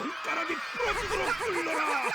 손가락이 부러지도록 굴러라.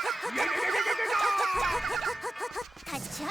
가자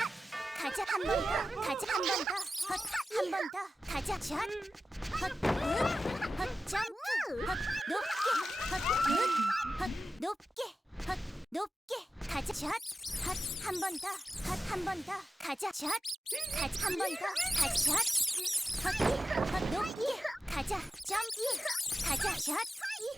가자 한 번 더 가자 한 번더한번 더 가자 샷헛헛 점프 헛 높게 헛헛 높게 헛 높게 가자 샷 헛 한 번 더 헛 한 번 더 가자 샷 가자 한 번 더 가자 샷 헛 헛 높게 가자 점프 가자 샷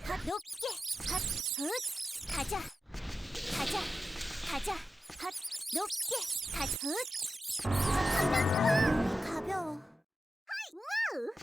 헛 높게. 헛헛 가자. 가자. 가자. 헛 높게. 헛 가벼워.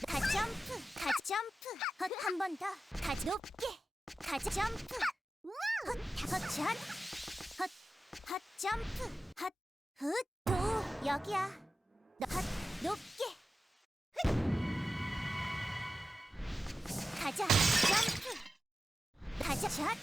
가 점프. 가 점프. 헛한 번 더. 가자 높게. 가자 점프. 헛헛샷헛헛 점프. 헛헛도 여기야. 헛 높게 샷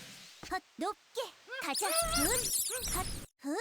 헛 높게. 가자. 훗헛훗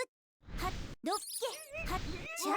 헛 높게. 헛 샷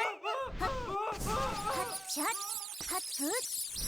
헛 헛 샷 헛 훗.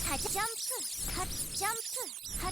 가자. 점프. 헛 점프. 헛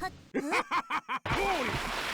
헛훗. 골